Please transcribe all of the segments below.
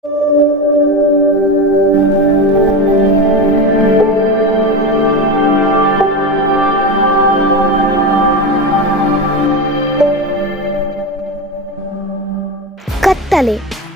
ಕತ್ತಲೆ,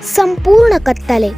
ಸಂಪೂರ್ಣ ಕತ್ತಲೆ.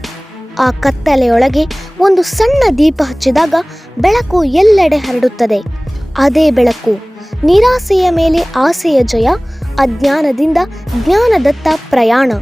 ಆ ಕತ್ತಲೆಯೊಳಗೆ ಒಂದು ಸಣ್ಣ ದೀಪ ಹಚ್ಚಿದಾಗ ಬೆಳಕು ಎಲ್ಲೆಡೆ ಹರಡುತ್ತದೆ. ಅದೇ ಬೆಳಕು, ನಿರಾಸೆಯ ಮೇಲೆ ಆಸೆಯ ಜಯ, ಅಜ್ಞಾನದಿಂದ ಜ್ಞಾನದತ್ತ ಪ್ರಯಾಣ.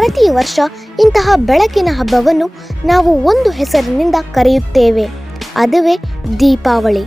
ಪ್ರತಿ ವರ್ಷ ಇಂತಹ ಬೆಳಕಿನ ಹಬ್ಬವನ್ನು ನಾವು ಒಂದು ಹೆಸರಿನಿಂದ ಕರೆಯುತ್ತೇವೆ. ಅದುವೇ ದೀಪಾವಳಿ.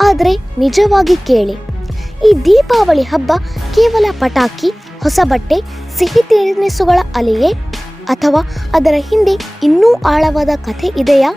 ಆದರೆ ನಿಜವಾಗಿ ಕೇಳಿ. ಈ ದೀಪಾವಳಿ ಹಬ್ಬ ಕೇವಲ ಪಟಾಕಿ, ಹೊಸ ಬಟ್ಟೆ, ಸಿಹಿ ತಿನಿಸುಗಳ ಅಲೆಯೇ? ಅಥವಾ ಅದರ ಹಿಂದೆ ಇನ್ನೂ ಆಳವಾದ ಕಥೆ ಇದೆಯಾ?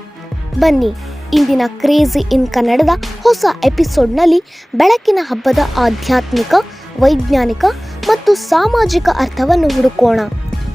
ಬನ್ನಿ, ಇಂದಿನ ಕ್ರೇಜಿ ಇನ್ ಕನ್ನಡದ ಹೊಸ ಎಪಿಸೋಡ್ನಲ್ಲಿ ಬೆಳಕಿನ ಹಬ್ಬದ ಆಧ್ಯಾತ್ಮಿಕ, ವೈಜ್ಞಾನಿಕ ಮತ್ತು ಸಾಮಾಜಿಕ ಅರ್ಥವನ್ನು ಹುಡುಕೋಣ.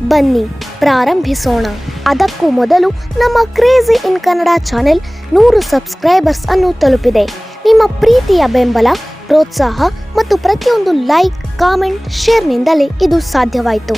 ಬನ್ನಿ, ಪ್ರಾರಂಭಿಸೋಣ. ಅದಕ್ಕೂ ಮೊದಲು ನಮ್ಮ ಕ್ರೇಜಿ ಇನ್ ಕನ್ನಡ ಚಾನೆಲ್ ನೂರು ಸಬ್ಸ್ಕ್ರೈಬರ್ಸ್ ಅನ್ನು ತಲುಪಿದೆ. ನಿಮ್ಮ ಪ್ರೀತಿಯ ಬೆಂಬಲ, ಪ್ರೋತ್ಸಾಹ ಮತ್ತು ಪ್ರತಿಯೊಂದು ಲೈಕ್ ಕಾಮೆಂಟ್ ಶೇರ್ನಿಂದಲೇ ಇದು ಸಾಧ್ಯವಾಯಿತು.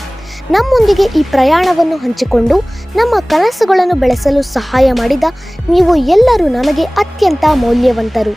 ನಮ್ಮೊಂದಿಗೆ ಈ ಪ್ರಯಾಣವನ್ನು ಹಂಚಿಕೊಂಡು ನಮ್ಮ ಕನಸುಗಳನ್ನು ಬೆಳೆಸಲು ಸಹಾಯ ಮಾಡಿದ ನೀವು ಎಲ್ಲರೂ ನಮಗೆ ಅತ್ಯಂತ ಮೌಲ್ಯವಂತರು.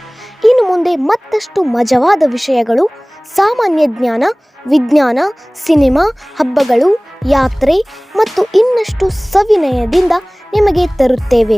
ಇನ್ನು ಮುಂದೆ ಮತ್ತಷ್ಟು ಮಜವಾದ ವಿಷಯಗಳು ಸಾಮಾನ್ಯ ಜ್ಞಾನ, ವಿಜ್ಞಾನ, ಸಿನಿಮಾ, ಹಬ್ಬಗಳು, ಯಾತ್ರೆ ಮತ್ತು ಇನ್ನಷ್ಟು ಸವಿನಯದಿಂದ ನಿಮಗೆ ತರುತ್ತೇವೆ.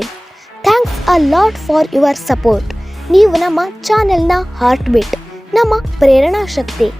Thanks a lot for your support ನೀವು ನಮ್ಮ ಚಾನೆಲ್ನ ಹಾರ್ಟ್ ಬೀಟ್ ನಮ್ಮ ಪ್ರೇರಣಾ ಶಕ್ತಿ.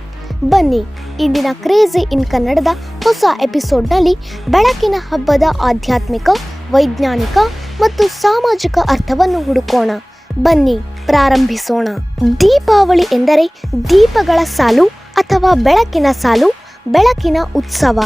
ಬನ್ನಿ, ಇಂದಿನ ಕ್ರೇಜಿ ಇನ್ ಕನ್ನಡದ ಹೊಸ ಎಪಿಸೋಡ್ನಲ್ಲಿ ಬೆಳಕಿನ ಹಬ್ಬದ ಆಧ್ಯಾತ್ಮಿಕ, ವೈಜ್ಞಾನಿಕ ಮತ್ತು ಸಾಮಾಜಿಕ ಅರ್ಥವನ್ನು ಹುಡುಕೋಣ. ಬನ್ನಿ. ಪ್ರಾರಂಭಿಸೋಣ. ದೀಪಾವಳಿ ಎಂದರೆ ದೀಪಗಳ ಸಾಲು ಅಥವಾ ಬೆಳಕಿನ ಸಾಲು, ಬೆಳಕಿನ ಉತ್ಸವ.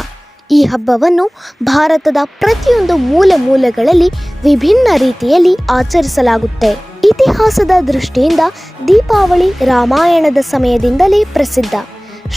ಈ ಹಬ್ಬವನ್ನು ಭಾರತದ ಪ್ರತಿಯೊಂದು ಮೂಲೆ ಮೂಲೆಗಳಲ್ಲಿ ವಿಭಿನ್ನ ರೀತಿಯಲ್ಲಿ ಆಚರಿಸಲಾಗುತ್ತೆ. ಇತಿಹಾಸದ ದೃಷ್ಟಿಯಿಂದ ದೀಪಾವಳಿ ರಾಮಾಯಣದ ಸಮಯದಿಂದಲೇ ಪ್ರಸಿದ್ಧ.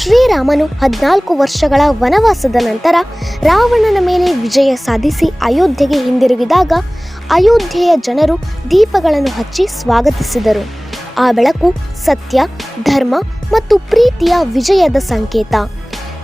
ಶ್ರೀರಾಮನು ಹದಿನಾಲ್ಕು ವರ್ಷಗಳ ವನವಾಸದ ನಂತರ ರಾವಣನ ಮೇಲೆ ವಿಜಯ ಸಾಧಿಸಿ ಅಯೋಧ್ಯೆಗೆ ಹಿಂದಿರುಗಿದಾಗ ಅಯೋಧ್ಯೆಯ ಜನರು ದೀಪಗಳನ್ನು ಹಚ್ಚಿ ಸ್ವಾಗತಿಸಿದರು. ಆ ಬೆಳಕು ಸತ್ಯ, ಧರ್ಮ ಮತ್ತು ಪ್ರೀತಿಯ ವಿಜಯದ ಸಂಕೇತ.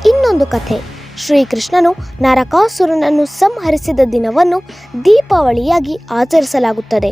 ಇನ್ನೊಂದು ಕಥೆ. ಶ್ರೀಕೃಷ್ಣನು ನರಕಾಸುರನನ್ನು ಸಂಹರಿಸಿದ ದಿನವನ್ನು ದೀಪಾವಳಿಯಾಗಿ ಆಚರಿಸಲಾಗುತ್ತದೆ.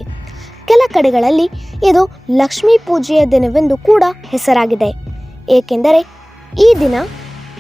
ಕೆಲ ಕಡೆಗಳಲ್ಲಿ ಇದು ಲಕ್ಷ್ಮೀ ಪೂಜೆಯ ದಿನವೆಂದು ಕೂಡ ಹೆಸರಾಗಿದೆ. ಏಕೆಂದರೆ ಈ ದಿನ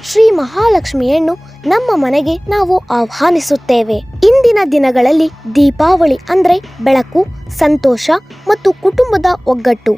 ಶ್ರೀ ಮಹಾಲಕ್ಷ್ಮಿಯನ್ನು ನಮ್ಮ ಮನೆಗೆ ನಾವು ಆಹ್ವಾನಿಸುತ್ತೇವೆ. ಇಂದಿನ ದಿನಗಳಲ್ಲಿ ದೀಪಾವಳಿ ಅಂದರೆ ಬೆಳಕು, ಸಂತೋಷ ಮತ್ತು ಕುಟುಂಬದ ಒಗ್ಗಟ್ಟು.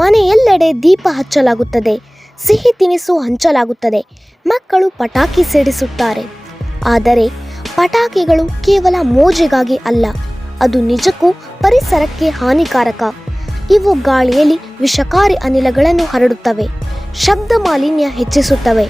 ಮನೆಯೆಲ್ಲೆಡೆ ದೀಪ ಹಚ್ಚಲಾಗುತ್ತದೆ, ಸಿಹಿ ತಿನಿಸು ಹಂಚಲಾಗುತ್ತದೆ, ಮಕ್ಕಳು ಪಟಾಕಿ ಸಿಡಿಸುತ್ತಾರೆ. ಆದರೆ ಪಟಾಕಿಗಳು ಕೇವಲ ಮೋಜಿಗಾಗಿ ಅಲ್ಲ, ಅದು ನಿಜಕ್ಕೂ ಪರಿಸರಕ್ಕೆ ಹಾನಿಕಾರಕ. ಇವು ಗಾಳಿಯಲ್ಲಿ ವಿಷಕಾರಿ ಅನಿಲಗಳನ್ನು ಹರಡುತ್ತವೆ. ಶಬ್ದ ಮಾಲಿನ್ಯ ಹೆಚ್ಚಿಸುತ್ತವೆ.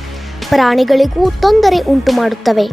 ಪ್ರಾಣಿಗಳಿಗೂ ತೊಂದರೆ ಉಂಟು ಮಾಡುತ್ತವೆ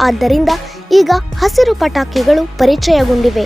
ಆದ್ದರಿಂದ ಈಗ ಹಸಿರು ಪಟಾಕಿಗಳು ಪರಿಚಯಗೊಂಡಿವೆ.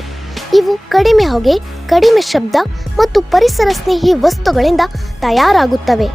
ಇವು ಕಡಿಮೆ ಹೊಗೆ, ಕಡಿಮೆ ಶಬ್ದ ಮತ್ತು ಪರಿಸರ ಸ್ನೇಹಿ ವಸ್ತುಗಳಿಂದ ತಯಾರಾಗುತ್ತವೆ.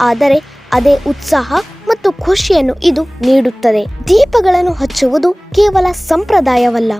ಆದರೆ ಅದೇ ಉತ್ಸಾಹ ಮತ್ತು ಖುಷಿಯನ್ನು ಇದು ನೀಡುತ್ತದೆ. ದೀಪಗಳನ್ನು ಹಚ್ಚುವುದು ಕೇವಲ ಸಂಪ್ರದಾಯವಲ್ಲ,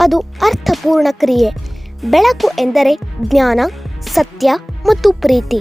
ಅದು ಅರ್ಥಪೂರ್ಣ ಕ್ರಿಯೆ. ಬೆಳಕು ಎಂದರೆ ಜ್ಞಾನ, ಸತ್ಯ ಮತ್ತು ಪ್ರೀತಿ.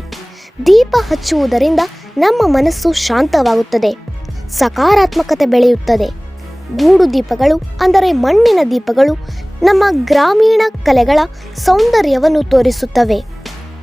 ದೀಪ ಹಚ್ಚುವುದರಿಂದ ನಮ್ಮ ಮನಸ್ಸು ಶಾಂತವಾಗುತ್ತದೆ. ಸಕಾರಾತ್ಮಕತೆ ಬೆಳೆಯುತ್ತದೆ. ಗೂಡು ದೀಪಗಳು ಅಂದರೆ ಮಣ್ಣಿನ ದೀಪಗಳು ನಮ್ಮ ಗ್ರಾಮೀಣ ಕಲೆಗಳ ಸೌಂದರ್ಯವನ್ನು ತೋರಿಸುತ್ತವೆ.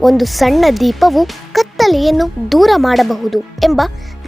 ಒಂದು ಸಣ್ಣ ದೀಪವು ಕತ್ತಲೆಯನ್ನು ದೂರ ಮಾಡಬಹುದು ಎಂಬ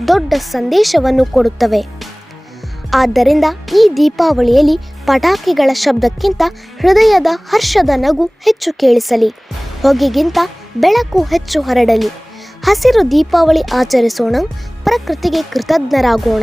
ದೊಡ್ಡ ಸಂದೇಶವನ್ನು ಕೊಡುತ್ತವೆ. ಆದ್ದರಿಂದ ಈ ದೀಪಾವಳಿಯಲ್ಲಿ ಪಟಾಕಿಗಳ ಶಬ್ದಕ್ಕಿಂತ ಹೃದಯದ ಹರ್ಷದ ನಗು ಹೆಚ್ಚು ಕೇಳಿಸಲಿ. ಹೊಗೆಗಿಂತ ಬೆಳಕು ಹೆಚ್ಚು ಹರಡಲಿ. ಹಸಿರು ದೀಪಾವಳಿ ಆಚರಿಸೋಣ, ಪ್ರಕೃತಿಗೆ ಕೃತಜ್ಞರಾಗೋಣ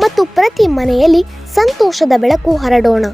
ಮತ್ತು ಪ್ರತಿ ಮನೆಯಲ್ಲಿ ಸಂತೋಷದ ಬೆಳಕು ಹರಡೋಣ.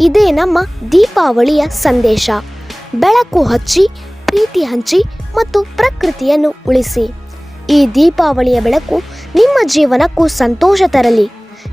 ಇದೇ ನಮ್ಮ ದೀಪಾವಳಿಯ ಸಂದೇಶ. ಬೆಳಕು ಹಚ್ಚಿ, ಪ್ರೀತಿ ಹಂಚಿ ಮತ್ತು ಪ್ರಕೃತಿಯನ್ನು ಉಳಿಸಿ. ಈ ದೀಪಾವಳಿಯ ಬೆಳಕು ನಿಮ್ಮ ಜೀವನಕ್ಕೂ ಸಂತೋಷ ತರಲಿ.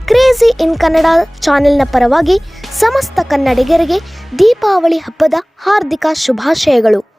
ಕ್ರೇಜಿ ಇನ್ ಕನ್ನಡ ಚಾನೆಲ್ನ ಪರವಾಗಿ ಸಮಸ್ತ ಕನ್ನಡಿಗರಿಗೆ ದೀಪಾವಳಿ ಹಬ್ಬದ ಹಾರ್ದಿಕ ಶುಭಾಶಯಗಳು.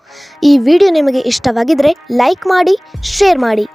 ಈ ವಿಡಿಯೋ ನಿಮಗೆ ಇಷ್ಟವಾಗಿದ್ದರೆ ಲೈಕ್ ಮಾಡಿ, ಶೇರ್ ಮಾಡಿ.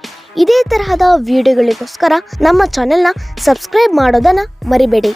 ಇದೇ ತರಹದ ವಿಡಿಯೋಗಳಿಗೋಸ್ಕರ ನಮ್ಮ ಚಾನೆಲ್ನ ಸಬ್ಸ್ಕ್ರೈಬ್ ಮಾಡೋದನ್ನು ಮರಿಬೇಡಿ.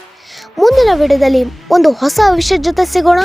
ಮುಂದಿನ ವಿಡಿಯೋದಲ್ಲಿ ಒಂದು ಹೊಸ ವಿಷಯದ ಜೊತೆ ಸಿಗೋಣ.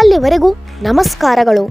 ಅಲ್ಲಿವರೆಗೂ ನಮಸ್ಕಾರಗಳು.